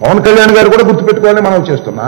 పవన్ కళ్యాణ్ గారు కూడా గుర్తుపెట్టుకోవాలని మనం చేస్తున్నా.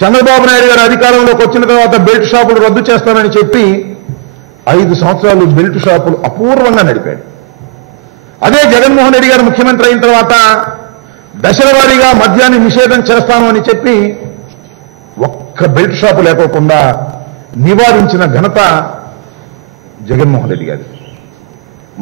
చంద్రబాబు నాయుడు గారు అధికారంలోకి వచ్చిన తర్వాత బెల్ట్ షాపులు రద్దు చేస్తామని చెప్పి ఐదు సంవత్సరాలు బెల్ట్ షాపులు అపూర్వంగా నడిపాడు అదే జగన్మోహన్ రెడ్డి గారు ముఖ్యమంత్రి అయిన తర్వాత దశల వారీగా మద్యాన్ని నిషేధం చేస్తాను అని చెప్పి ఒక్క బెల్ట్ షాపు లేకోకుండా నివారించిన ఘనత జగన్మోహన్ రెడ్డి గారి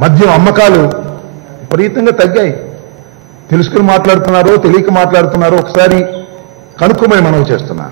మద్యం అమ్మకాలు విపరీతంగా తగ్గాయి. తెలుసుకుని మాట్లాడుతున్నారో తెలియక మాట్లాడుతున్నారో ఒకసారి కనుక్కోమని మనవి చేస్తున్నా.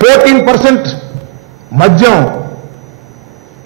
ఫోర్టీన్ పర్సెంట్ మద్యం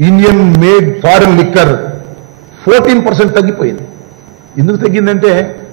Indian made foreign liquor fourteen percent తగ్గిపోయింది. ఎందుకు తగ్గిందంటే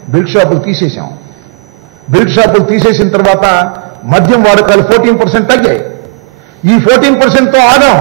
బిల్డ్ షాపులు తీసేశాం. బెల్ట్ షాపులు తీసేసిన తర్వాత మద్యం వాడకాలు ఫోర్టీన్ పర్సెంట్ తగ్గాయి. ఈ ఫోర్టీన్ పర్సెంట్తో ఆగాం.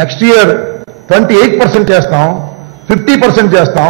Next year twenty eight percent చేస్తాం ఫిఫ్టీ పర్సెంట్ చేస్తాం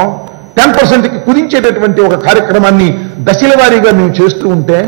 టెన్ పర్సెంట్కి కుదించేటటువంటి ఒక కార్యక్రమాన్ని దశల వారీగా మేము చేస్తూ ఉంటే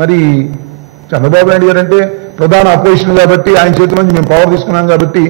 మరి చంద్రబాబు నాయుడు గారు అంటే ప్రధాన అపోజిషన్ కాబట్టి ఆయన చేతి నుంచి మేము పవర్ తీసుకున్నాం కాబట్టి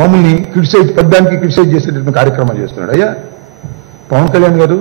మమ్మల్ని క్రిటిసైజ్ పెద్దానికి క్రిటిసైజ్ చేసేటటువంటి కార్యక్రమం చేస్తున్నాడు. అయ్యా పవన్ కళ్యాణ్ గారు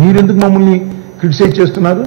మీరెందుకు మమ్మల్ని క్రిటిసైజ్ చేస్తున్నారు?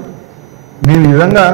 మేము ఈ విధంగా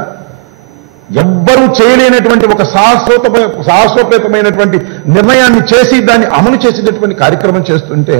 ఎవ్వరూ చేయలేనటువంటి ఒక సాహసోత సాహసోపేతమైనటువంటి నిర్ణయాన్ని చేసి దాన్ని అమలు చేసేటటువంటి కార్యక్రమం చేస్తుంటే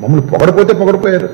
మమ్మల్ని పొగడపోతే పొగడిపోయారు.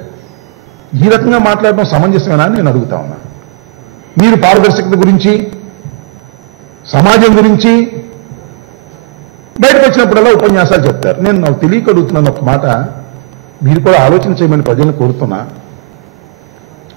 ఈ రకంగా మాట్లాడడం సమంజసమేనా నేను అడుగుతా ఉన్నా. మీరు పారదర్శకత గురించి సమాజం గురించి బయటకు వచ్చినప్పుడల్లా ఉపన్యాసాలు చెప్తారు. నేను నాకు తెలియకడుగుతున్నాను ఒక మాట. మీరు కూడా ఆలోచన చేయమని ప్రజలను కోరుతున్నా.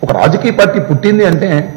ఒక రాజకీయ పార్టీ పుట్టింది అంటే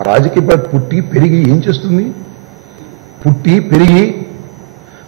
ఆ రాజకీయ పార్టీ పుట్టి పెరిగి ఏం చేస్తుంది? పుట్టి పెరిగి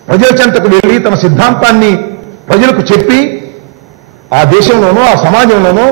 ప్రజల చెంతకు వెళ్ళి తన సిద్ధాంతాన్ని ప్రజలకు చెప్పి ఆ దేశంలోనో ఆ సమాజంలోనో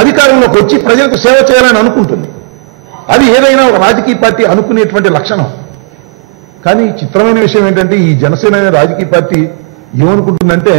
అధికారంలోకి వచ్చి ప్రజలకు సేవ చేయాలని అనుకుంటుంది. అది ఏదైనా ఒక రాజకీయ పార్టీ అనుకునేటువంటి లక్షణం. కానీ చిత్రమైన విషయం ఏంటంటే ఈ జనసేన అనే రాజకీయ పార్టీ ఏమనుకుంటుందంటే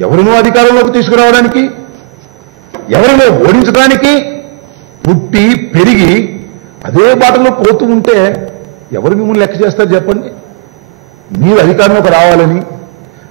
ఎవరినో అధికారంలోకి తీసుకురావడానికి ఎవరినో ఓడించడానికి పుట్టి పెరిగి అదే బాటలో పోతూ ఉంటే ఎవరు మిమ్మల్ని లెక్క చేస్తారు చెప్పండి? మీరు అధికారంలోకి రావాలని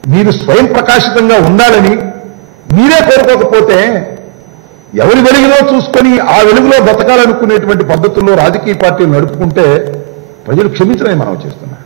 మీరు స్వయం ప్రకాశితంగా ఉండాలని మీరే కోరుకోకపోతే ఎవరి వెలుగులో చూసుకొని ఆ వెలుగులో బతకాలనుకునేటువంటి పద్ధతుల్లో రాజకీయ పార్టీలు నడుపుకుంటే ప్రజలు క్షమించలేని మనం చేస్తున్నా.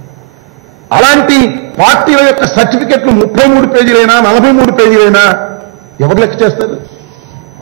అలాంటి పార్టీల యొక్క సర్టిఫికెట్లు ముప్పై మూడు పేజీలైనా నలభై మూడు పేజీలైనా ఎవరు లెక్క చేస్తారు?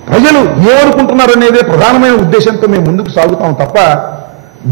ప్రజలు ఏమనుకుంటున్నారనేదే ప్రధానమైన ఉద్దేశంతో మేము ముందుకు సాగుతాం తప్ప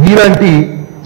మీలాంటి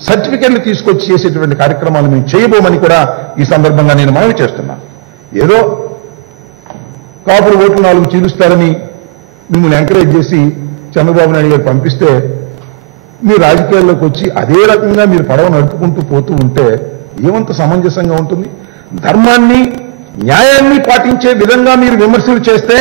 సర్టిఫికెట్లు తీసుకొచ్చి చేసేటువంటి కార్యక్రమాలు మేము చేయబోమని కూడా ఈ సందర్భంగా నేను మనవి చేస్తున్నా. ఏదో కాపులు ఓట్లు నాలుగు చీలుస్తారని మిమ్మల్ని ఎంకరేజ్ చేసి చంద్రబాబు నాయుడు గారు పంపిస్తే మీరు రాజకీయాల్లోకి వచ్చి అదే రకంగా మీరు పడవ నడుపుకుంటూ పోతూ ఉంటే ఏమంత సమంజసంగా ఉంటుంది? ధర్మాన్ని న్యాయాన్ని పాటించే విధంగా మీరు విమర్శలు చేస్తే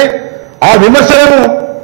ఆ విమర్శలను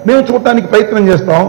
మేము చూడటానికి ప్రయత్నం చేస్తాం.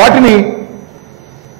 వాటిని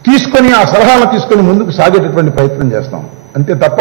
తీసుకొని ఆ సలహాలను తీసుకొని ముందుకు సాగేటటువంటి ప్రయత్నం చేస్తాం. అంతే తప్ప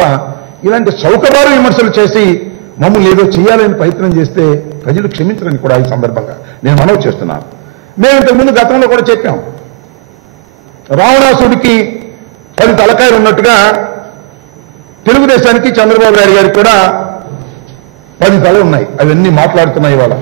ఇలాంటి చౌకబారు విమర్శలు చేసి మమ్మల్ని ఏదో చేయాలని ప్రయత్నం చేస్తే ప్రజలు క్షమించరని కూడా ఈ సందర్భంగా నేను మనవి చేస్తున్నాను. మేము ఇంతకుముందు గతంలో కూడా చెప్పాం. రావణాసుడికి పది తలకాయలు ఉన్నట్టుగా తెలుగుదేశానికి చంద్రబాబు నాయుడు గారికి కూడా పది తలలు ఉన్నాయి. అవన్నీ మాట్లాడుతున్నాయి ఇవాళ.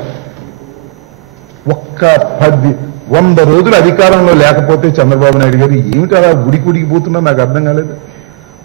ఒక్క పది వంద రోజులు అధికారంలో లేకపోతే చంద్రబాబు నాయుడు గారు ఏమిటి అలా గుడి గుడికి పోతున్నా నాకు అర్థం కాలేదు.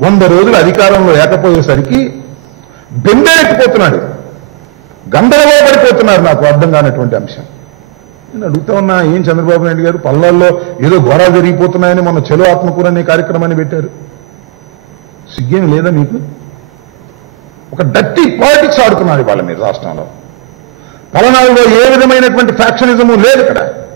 వంద రోజులు అధికారంలో లేకపోయేసరికి బెంబేలెట్టిపోతున్నాడు గందరగోళపడిపోతున్నారు నాకు అర్థం కానటువంటి అంశం. నేను అడుగుతా ఉన్నా ఏం చంద్రబాబు నాయుడు గారు? పల్లెల్లో ఏదో ఘోరాలు జరిగిపోతున్నాయని మన చెలో ఆత్మకూర అనే కార్యక్రమాన్ని పెట్టారు. సిగ్గేం లేదా మీకు? ఒక డట్టి పాలిటిక్స్ ఆడుతున్నారు ఇవాళ మీరు రాష్ట్రంలో. పలనాడులో ఏ విధమైనటువంటి ఫ్యాక్షనిజము లేదు ఇక్కడ.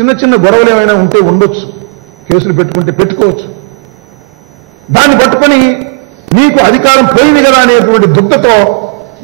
చిన్న చిన్న గొడవలు ఏమైనా ఉంటే ఉండొచ్చు. కేసులు పెట్టుకుంటే పెట్టుకోవచ్చు. దాన్ని పట్టుకొని మీకు అధికారం పోయింది కదా అనేటువంటి దుఃఖతో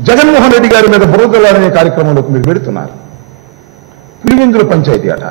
జగన్మోహన్ రెడ్డి గారి మీద బురదలాడనే కార్యక్రమంలోకి మీరు పెడుతున్నారు పులివెందుల పంచాయతీ అట.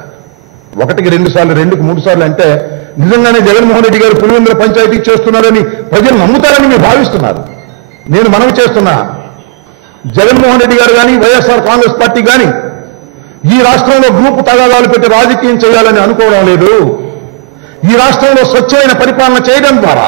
ఒకటికి రెండు సార్లు రెండుకి మూడు సార్లు అంటే నిజంగానే జగన్మోహన్ రెడ్డి గారు పులివెందుల పంచాయతీకి చేస్తున్నారని ప్రజలు నమ్ముతారని మీరు భావిస్తున్నారు. నేను మనవి చేస్తున్నా జగన్మోహన్ రెడ్డి గారు కానీ వైఎస్ఆర్ కాంగ్రెస్ పార్టీ కానీ ఈ రాష్ట్రంలో గ్రూపు తగాదాలు పెట్టి రాజకీయం చేయాలని అనుకోవడం లేదు. ఈ రాష్ట్రంలో స్వచ్ఛమైన పరిపాలన చేయడం ద్వారా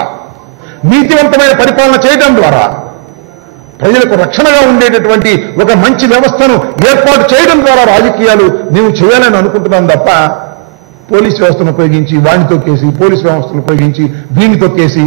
నీతివంతమైన పరిపాలన చేయడం ద్వారా ప్రజలకు రక్షణగా ఉండేటటువంటి ఒక మంచి వ్యవస్థను ఏర్పాటు చేయడం ద్వారా రాజకీయాలు మేము చేయాలని అనుకుంటున్నాను తప్ప పోలీస్ వ్యవస్థను ఉపయోగించి వాణితో కేసి పోలీస్ వ్యవస్థను ఉపయోగించి దీనితో కేసి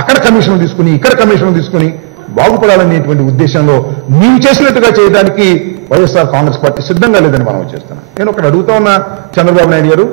అక్కడ కమిషన్ తీసుకుని ఇక్కడ కమిషన్ తీసుకుని బాగుపడాలనేటువంటి ఉద్దేశంలో మేము చేసినట్టుగా చేయడానికి వైఎస్ఆర్ కాంగ్రెస్ పార్టీ సిద్ధంగా లేదని మనం చేస్తున్నాం. నేను ఒకటి అడుగుతా ఉన్నా చంద్రబాబు నాయుడు గారు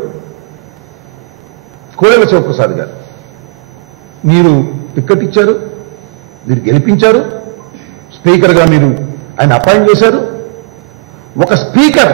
కోడెల శివప్రసాద్ గారు. మీరు టిక్కెట్ ఇచ్చారు మీరు గెలిపించారు స్పీకర్గా మీరు ఆయన అపాయింట్ చేశారు. ఒక స్పీకర్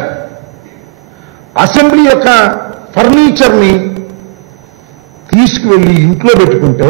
అసెంబ్లీ యొక్క ఫర్నిచర్ని తీసుకువెళ్ళి ఇంట్లో పెట్టుకుంటే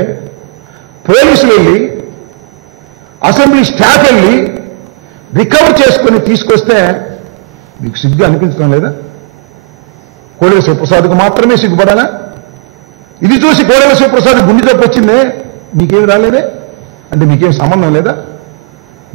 పోలీసులు వెళ్ళి అసెంబ్లీ స్టాఫ్ వెళ్ళి రికవర్ చేసుకొని తీసుకొస్తే మీకు సిగ్గు అనిపించడం లేదా? కోడెల శివప్రసాద్కు మాత్రమే సిగ్గుపడాలా? ఇది చూసి కోడెల శివప్రసాద్ గుండె జబ్బు వచ్చిందే? మీకేం రాలేదే? అంటే మీకేం సంబంధం లేదా?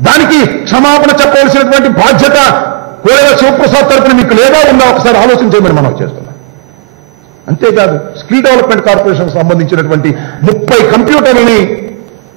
దానికి క్షమాపణ చెప్పవలసినటువంటి బాధ్యత కోడెల శివప్రసాద్ తరపున మీకు లేదా ఉందా? ఒకసారి ఆలోచన చేయమని మనం చేస్తున్నాం అంతేకాదు స్కిల్ డెవలప్మెంట్ కార్పొరేషన్ సంబంధించినటువంటి ముప్పై కంప్యూటర్లని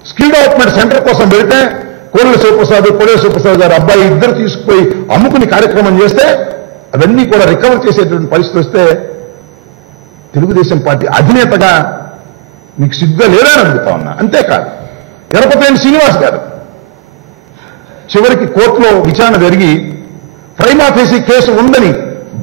స్కిల్ డెవలప్మెంట్ సెంటర్ కోసం పెడితే కోడెల శివప్రసాద్ కోడెల శివప్రసాద్ గారు అబ్బాయి ఇద్దరు తీసుకుపోయి అమ్ముకుని కార్యక్రమం చేస్తే అవన్నీ కూడా రికవర్ చేసేటువంటి పరిస్థితి వస్తే తెలుగుదేశం పార్టీ అధినేతగా మీకు సిగ్గుగా లేదని అడుగుతా ఉన్నా. అంతేకాదు ఎరపతేని శ్రీనివాస్ గారు చివరికి కోర్టులో విచారణ జరిగి ప్రైమాఫేసీ కేసు ఉందని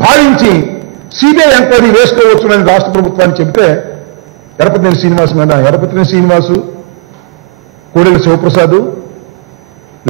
భావించి సిబిఐ ఎంక్వైరీ వేసుకోవచ్చునని రాష్ట్ర ప్రభుత్వాన్ని చెబితే ఎరపతినేని శ్రీనివాస్ మీద ఎరపతినేని శ్రీనివాసు కోడెల శివప్రసాదు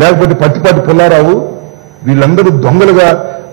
లేకపోతే పత్తిపాటి పుల్లారావు వీళ్ళందరూ దొంగలుగా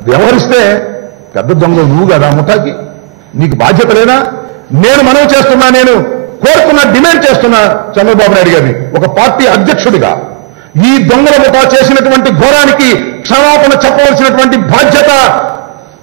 వ్యవహరిస్తే పెద్ద దొంగ నువ్వు కదా ముఠాకి. నీకు బాధ్యత లేదా? నేను మనవి చేస్తున్నా నేను కోరుకున్న డిమాండ్ చేస్తున్నా చంద్రబాబు నాయుడు గారిని. ఒక పార్టీ అధ్యక్షుడిగా ఈ దొంగల ముఠా చేసినటువంటి ఘోరానికి క్షమాపణ చెప్పవలసినటువంటి బాధ్యత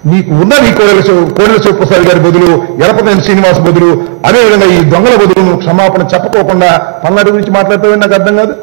నీకు ఉన్నది కోడెల కోడెల సూప్రసాద్ గారి బదులు ఎలపతని శ్రీనివాస్ బదులు అదేవిధంగా ఈ దొంగల బదులు నువ్వు క్షమాపణ చెప్పకోకుండా పల్నాడు గురించి మాట్లాడుతావని నాకు అర్థం కాదు.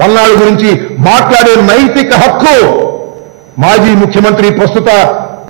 పల్నాడు గురించి మాట్లాడే నైతిక హక్కు మాజీ ముఖ్యమంత్రి ప్రస్తుత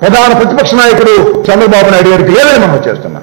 ప్రధాన ప్రతిపక్ష నాయకుడు చంద్రబాబు నాయుడు గారికి లేదని మనం చేస్తున్నా?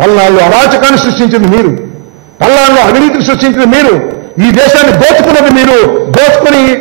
పల్నాడులో అరాచకాన్ని సృష్టించింది మీరు. పల్నాడులో అవినీతిని సృష్టించింది మీరు. ఈ దేశాన్ని దోచుకున్నది మీరు. దోచుకుని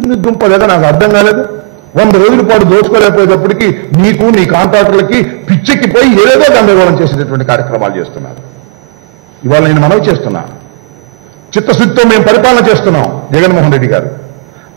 దుంప దుంపలేదా నాకు అర్థం కాలేదు. వంద రోజుల పాటు దోచుకోలేకపోయేటప్పటికీ నీకు నీ కాంట్రాక్టర్లకి పిచ్చెక్కిపోయి ఏదేదో గందరగోళం చేసేటటువంటి కార్యక్రమాలు చేస్తున్నారు. ఇవాళ నేను మనవి చేస్తున్నా. చిత్తశుద్ధితో మేము పరిపాలన చేస్తున్నాం జగన్మోహన్ రెడ్డి గారు.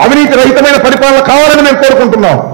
అవినీతి రహితమైన పరిపాలన కావాలని మేము కోరుకుంటున్నాం.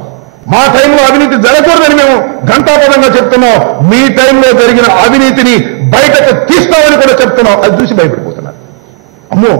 మా టైంలో అవినీతి జరగకూడదని మేము ఘంటాపదంగా చెప్తున్నాం. మీ టైంలో జరిగిన అవినీతిని బయటకు తీస్తామని కూడా చెప్తున్నాం. అది చూసి భయపడిపోతున్నారు. అమ్మో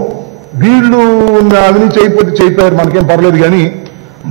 వీళ్ళు ఉన్న అవినీతి చేయకపోతే చేయిపోయారు మనకేం పర్లేదు కానీ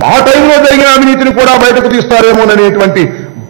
మా టైంలో జరిగిన అవినీతిని కూడా బయటకు తీస్తారేమోననేటువంటి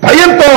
భయంతో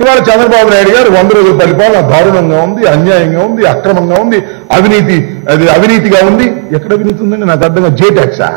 ఇవాళ చంద్రబాబు నాయుడు గారు వంద రోజుల పరిపాలన దారుణంగా ఉంది అన్యాయంగా ఉంది అక్రమంగా ఉంది అవినీతి అది అవినీతిగా ఉంది. ఎక్కడ అవినీతి ఉందండి? నాకు అర్థంగా జే ట్యాక్సా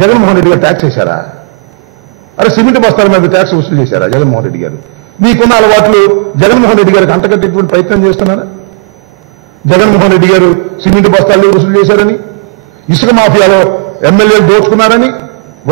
జగన్మోహన్ రెడ్డి గారు ట్యాక్స్ వేశారా అరే సిమెంట్ బస్తాల మీద ట్యాక్స్ వసూలు చేశారా జగన్మోహన్ రెడ్డి గారు? మీకున్న అలవాట్లు జగన్మోహన్ రెడ్డి గారికి అంటగట్టేటువంటి ప్రయత్నం చేస్తున్నారా? జగన్మోహన్ రెడ్డి గారు సిమెంట్ బస్తాలు వసూలు చేశారని ఇసుక మాఫియాలో ఎమ్మెల్యేలు దోచుకున్నారని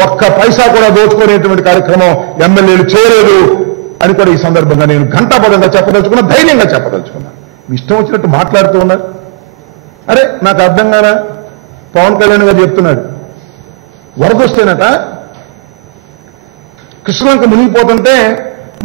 ఒక్క పైసా కూడా దోచుకునేటువంటి కార్యక్రమం ఎమ్మెల్యేలు చేయలేదు అని కూడా ఈ సందర్భంగా నేను ఘంటాపదంగా చెప్పదలుచుకున్నా ధైర్యంగా చెప్పదలుచుకున్నా. మీ ఇష్టం వచ్చినట్టు మాట్లాడుతూ ఉన్నారు. అరే నాకు అర్థం కాదా పవన్ కళ్యాణ్ గారు చెప్తున్నాడు. వరద వస్తేనట కృష్ణలంక మునిగిపోతుంటే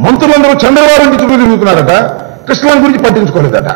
మంత్రులందరూ చంద్రబాబు నుంచి చుట్టూ తిరుగుతున్నారట. కృష్ణలంక గురించి పట్టించుకోలేదట.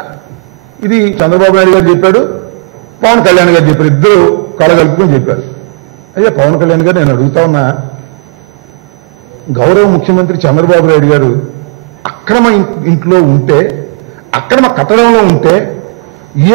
ఇది చంద్రబాబు నాయుడు గారు చెప్పాడు పవన్ కళ్యాణ్ గారు చెప్పారు ఇద్దరు కలగలుపుకొని చెప్పారు. అయ్యా పవన్ కళ్యాణ్ గారు నేను అడుగుతా ఉన్నా గౌరవ ముఖ్యమంత్రి చంద్రబాబు నాయుడు గారు అక్రమ ఇంట్లో ఉంటే అక్రమ కట్టడంలో ఉంటే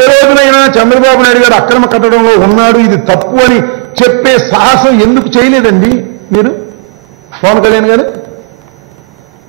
ఏ రోజునైనా చంద్రబాబు నాయుడు గారు అక్రమ కట్టడంలో ఉన్నాడు ఇది తప్పు అని చెప్పే సాహసం ఎందుకు చేయలేదండి మీరు? పవన్ కళ్యాణ్ గారు?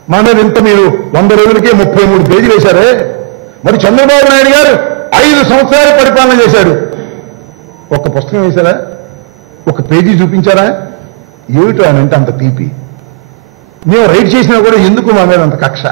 మా మీద ఇంత మీరు వంద రోజులకే ముప్పై మూడు పేజీలు వేశారే? మరి చంద్రబాబు నాయుడు గారు ఐదు సంవత్సరాలు పరిపాలన చేశారు. ఒక పుస్తకం వేశారా? ఒక పేజీ చూపించారా? ఏమిటో అని అంటే అంత తీపి. మేము రైడ్ చేసినా కూడా ఎందుకు మా మీద అంత కక్ష?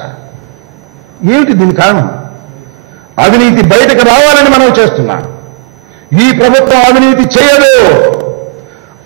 ఏమిటి దీని కారణం? అవినీతి బయటకు రావాలని మనం చేస్తున్నాం. ఈ ప్రభుత్వం అవినీతి చేయదు.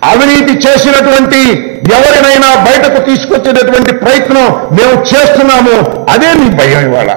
అవినీతి చేసినటువంటి ఎవరినైనా బయటకు తీసుకొచ్చేటటువంటి ప్రయత్నం మేము చేస్తున్నాము. అదే మీ భయం ఇవాళ.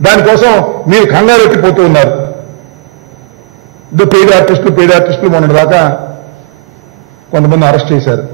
దానికోసం మీరు కంగారు ఎట్టిపోతూ ఉన్నారు. ఇదో పేద ఆర్టిస్టులు పేద ఆర్టిస్టులు మొన్నటి దాకా కొంతమంది అరెస్ట్ చేశారు.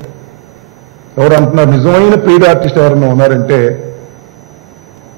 ఎవరు అంటున్నారు నిజమైన పేద ఆర్టిస్ట్ ఎవరన్నా ఉన్నారంటే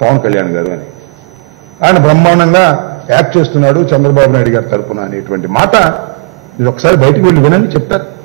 పవన్ కళ్యాణ్ గారు అని. ఆయన బ్రహ్మాండంగా యాక్ట్ చేస్తున్నాడు చంద్రబాబు నాయుడు గారి తరపున అనేటువంటి మాట. మీరు ఒకసారి బయటకు వెళ్ళి వినని చెప్తారు.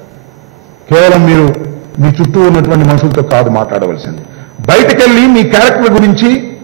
కేవలం మీరు మీ చుట్టూ ఉన్నటువంటి మనుషులతో కాదు మాట్లాడవలసింది. బయటకెళ్ళి మీ క్యారెక్టర్ గురించి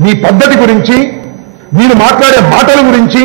మీ పద్ధతి గురించి మీరు మాట్లాడే మాటల గురించి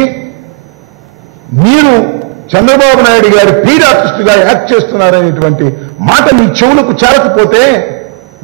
మీరు చంద్రబాబు నాయుడు గారి పీడ్ ఆర్టిస్టుగా యాక్ట్ చేస్తున్నారనేటువంటి మాట మీ చెవులకు చేరకపోతే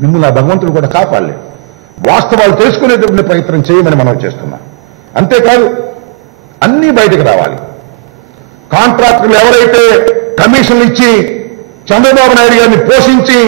మిమ్మల్ని ఆ భగవంతుడు కూడా కాపాడలేదు. వాస్తవాలు తెలుసుకునేటువంటి ప్రయత్నం చేయమని మనం చేస్తున్నాం. అంతేకాదు అన్నీ బయటకు రావాలి. కాంట్రాక్టులు ఎవరైతే కమిషన్లు ఇచ్చి చంద్రబాబు నాయుడు గారిని పోషించి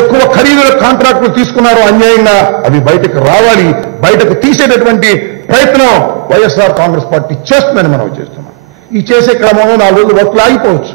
ఎక్కువ ఖరీదుల కాంట్రాక్టులు తీసుకున్నారు అన్యాయంగా అవి బయటకు రావాలి బయటకు తీసేటటువంటి ప్రయత్నం వైఎస్ఆర్ కాంగ్రెస్ పార్టీ చేస్తుందని మనం చేస్తున్నాం. ఈ చేసే క్రమంలో నాలుగు రోజులు వర్క్లు ఆగిపోవచ్చు.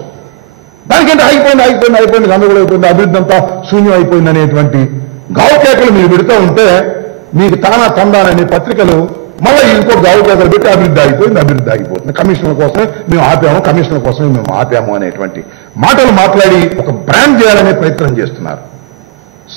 దానికంటే ఆగిపోయింది ఆగిపోయింది అయిపోయింది గందరగోళం అయిపోయింది అభివృద్ధి అంతా శూన్యం అయిపోయింది అనేటువంటి గావకేకలు మీరు పెడుతూ ఉంటే మీకు తానా తందాననే పత్రికలు మళ్ళీ ఇంకో గావకేకలు పెట్టి అభివృద్ధి ఆగిపోయింది అభివృద్ధి ఆగిపోతుంది. కమిషన్ల కోసమే మేము ఆపాము కమిషన్ల కోసమే మేము ఆపాము అనేటువంటి మాటలు మాట్లాడి ఒక బ్రాండ్ చేయాలనే ప్రయత్నం చేస్తున్నారు.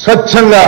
స్వచ్ఛంగా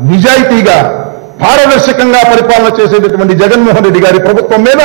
నిజాయితీగా పారదర్శకంగా పరిపాలన చేసేటటువంటి జగన్మోహన్ రెడ్డి గారి ప్రభుత్వం మీద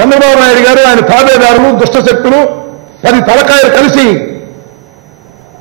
చంద్రబాబు నాయుడు గారు ఆయన తాబేదారులు దుష్టశక్తులు పది తలకాయలు కలిసి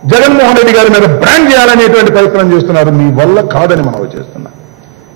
జగన్మోహన్ రెడ్డి గారి మీద బ్రాండ్ చేయాలనేటువంటి ప్రయత్నం చేస్తున్నారు. మీ వల్ల కాదని మనం చేస్తున్నాం.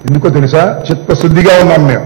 ఎందుకో తెలుసా? చిత్తశుద్ధిగా ఉన్నాం మేము.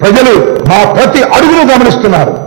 ప్రజలు మా ప్రతి అడుగును గమనిస్తున్నారు.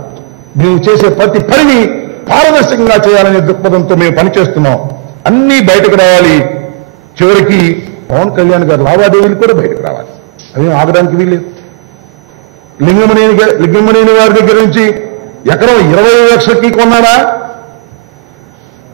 మేము చేసే ప్రతి పనిని పారదర్శకంగా చేయాలనే దృక్పథంతో మేము పనిచేస్తున్నాం. అన్నీ బయటకు రావాలి. చివరికి పవన్ కళ్యాణ్ గారి లావాదేవీలు కూడా బయటకు రావాలి. అవి ఆగడానికి వీలేదు లింగమనేని లింగమనేని వారి దగ్గర నుంచి ఎకరం ఇరవై లక్షలకి కొన్నారా?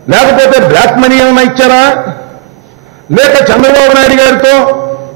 లేకపోతే బ్లాక్ మనీ ఏమైనా ఇచ్చారా? లేక చంద్రబాబు నాయుడు గారితో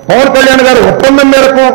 పవన్ కళ్యాణ్ గారు ఒప్పందం మేరకు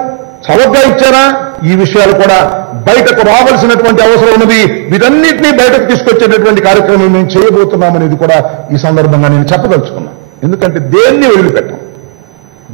చవగ్గా ఇచ్చారా? ఈ విషయాలు కూడా బయటకు రావాల్సినటువంటి అవసరం ఉన్నది. వీటన్నిటినీ బయటకు తీసుకొచ్చేటటువంటి కార్యక్రమం మేము చేయబోతున్నామనేది కూడా ఈ సందర్భంగా నేను చెప్పదలుచుకున్నాను ఎందుకంటే దేన్ని వదిలిపెట్టాం?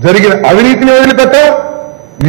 జరిగిన అవినీతిని వదిలిపెట్టాం.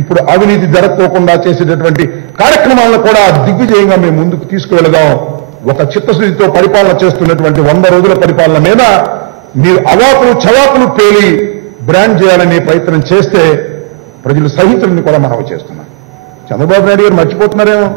ఇప్పుడు అవినీతి జరగకోకుండా చేసేటటువంటి కార్యక్రమాలను కూడా దిగ్విజయంగా మేము ముందుకు తీసుకువెళదాం. ఒక చిత్తశుద్ధితో పరిపాలన చేస్తున్నటువంటి వంద రోజుల పరిపాలన మీద మీరు అవాకులు చవాకులు పేలి బ్రాండ్ చేయాలనే ప్రయత్నం చేస్తే ప్రజలు సహితుల్ని కూడా మనవి చేస్తున్నారు. చంద్రబాబు నాయుడు గారు మర్చిపోతున్నారేమో?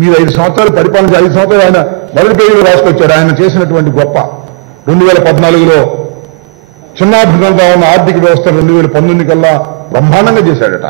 మీరు ఐదు సంవత్సరాలు పరిపాలన ఐదు సంవత్సరాలు ఆయన మొదటి పేజీలో రాసుకొచ్చాడు ఆయన చేసినటువంటి గొప్ప రెండు వేల పద్నాలుగులో చిన్నాభిన్నంగా ఉన్న ఆర్థిక వ్యవస్థ రెండు వేల పంతొమ్మిది కల్లా బ్రహ్మాండంగా చేశాడట.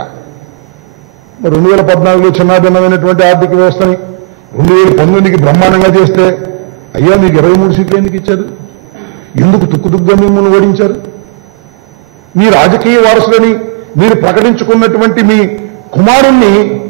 రెండు వేల పద్నాలుగులో చిన్నాభిన్నమైనటువంటి ఆర్థిక వ్యవస్థని రెండు వేల పంతొమ్మిదికి బ్రహ్మాండంగా చేస్తే అయ్యా మీకు ఇరవై మూడు సీట్లు ఎందుకు ఇచ్చారు? ఎందుకు తుక్కుతుగ్గా మిమ్మల్ని ఓడించారు? మీ రాజకీయ వారసులని మీరు ప్రకటించుకున్నటువంటి మీ కుమారుణ్ణి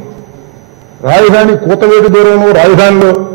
రాజధాని కూతవేటు దూరంలో రాజధానిలో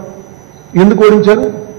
ఎందుకు ఓడించారు?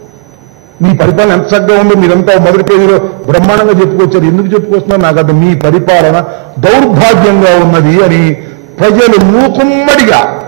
మీ పరిపాలన ఎంత చక్కగా ఉందో మీరంతా మొదటి పేజీలో బ్రహ్మాండంగా చెప్పుకొచ్చారు. ఎందుకు చెప్పుకొస్తున్నారు? నాకు అది మీ పరిపాలన దౌర్భాగ్యంగా ఉన్నది అని ప్రజలు మూకుమ్మడిగా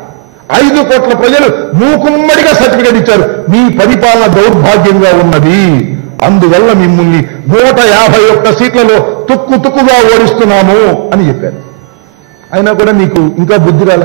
ఐదు కోట్ల ప్రజలు మూకుమ్మడిగా సర్టిఫికేట్ ఇచ్చారు. మీ పరిపాలన దౌర్భాగ్యంగా ఉన్నది. అందువల్ల మిమ్మల్ని నూట యాభై ఒక్క సీట్లలో తుక్కు తుక్కుగా ఓడిస్తున్నాము అని చెప్పారు. అయినా కూడా మీకు ఇంకా బుద్ధి రాల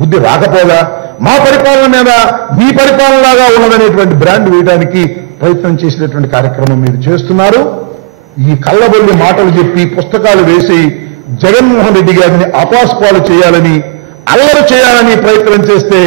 బుద్ధి రాకపోగా మా పరిపాలన మీద మీ పరిపాలనలాగా ఉన్నదనేటువంటి బ్రాండ్ వేయడానికి ప్రయత్నం చేసినటువంటి కార్యక్రమం మీరు చేస్తున్నారు. ఈ కళ్ళబొల్లి మాటలు చెప్పి పుస్తకాలు వేసి జగన్మోహన్ రెడ్డి గారిని అపాస్పాలు చేయాలని అల్లరి చేయాలని ప్రయత్నం చేస్తే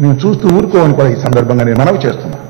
మేము చూస్తూ ఊరుకోమని కూడా ఈ సందర్భంగా నేను మనవి చేస్తున్నాను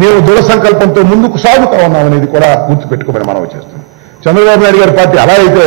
మేము దృఢ సంకల్పంతో ముందుకు సాగుతా ఉన్నామనేది కూడా గుర్తుపెట్టుకోమని మనవి చేస్తున్నాం. చంద్రబాబు నాయుడు గారి పార్టీ అలా అయితే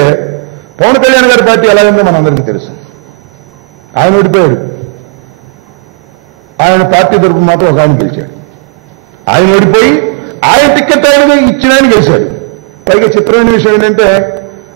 పవన్ కళ్యాణ్ గారి పార్టీ ఎలా ఉందో మనందరికీ తెలుసు. ఆయన ఓడిపోయాడు. ఆయన పార్టీ తరపున మాత్రం ఒక ఆయన గెలిచాడు. ఆయన ఓడిపోయి ఆయన టిక్కెట్ ఆయన ఇచ్చిన ఆయన గెలిచాడు. పైగా చిత్రమైన విషయం ఏంటంటే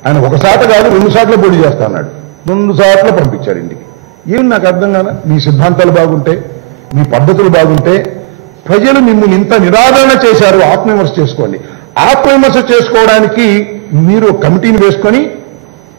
ఆయన ఒక కాదు రెండు సార్లు పోటీ చేస్తా అన్నాడు. రెండు సార్లు పంపించాడు ఇంటికి. ఏమి నాకు అర్థం కాన మీ సిద్ధాంతాలు బాగుంటే మీ పద్ధతులు బాగుంటే ప్రజలు మిమ్మల్ని ఇంత నిరాదరణ చేశారు ఆత్మవిమర్శ చేసుకోండి. ఆత్మవిమర్శ చేసుకోవడానికి మీరు కమిటీని వేసుకొని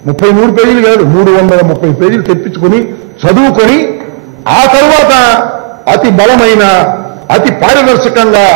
ముప్పై మూడు పేజీలు కాదు మూడు వందల ముప్పై పేజీలు తెప్పించుకొని చదువుకొని ఆ తర్వాత అతి బలమైన అతి పారదర్శకంగా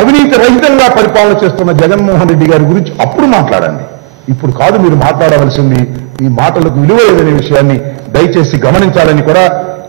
అవినీతి రహితంగా పరిపాలన చేస్తున్న జగన్మోహన్ రెడ్డి గారి గురించి అప్పుడు మాట్లాడండి. ఇప్పుడు కాదు మీరు మాట్లాడవలసింది ఈ మాటలకు విలువ లేదనే విషయాన్ని దయచేసి గమనించాలని కూడా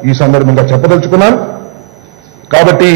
ఈ సందర్భంగా చెప్పదలుచుకున్నాను. కాబట్టి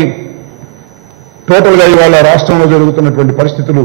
టోటల్గా ఇవాళ రాష్ట్రంలో జరుగుతున్నటువంటి పరిస్థితులు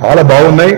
చాలా బాగున్నాయి.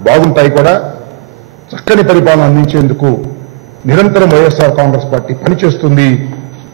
బాగుంటాయి కూడా. చక్కని పరిపాలన అందించేందుకు నిరంతరం వైఎస్ఆర్ కాంగ్రెస్ పార్టీ పనిచేస్తుంది.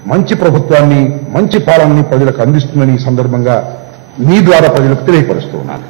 మంచి ప్రభుత్వాన్ని మంచి పాలనని ప్రజలకు అందిస్తుందని ఈ సందర్భంగా మీ ద్వారా ప్రజలకు తెలియపరుస్తూ ఉన్నాను.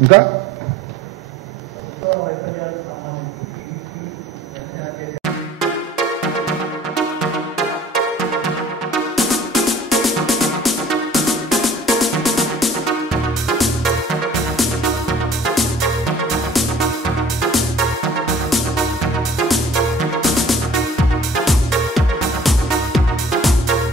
ఇంకా?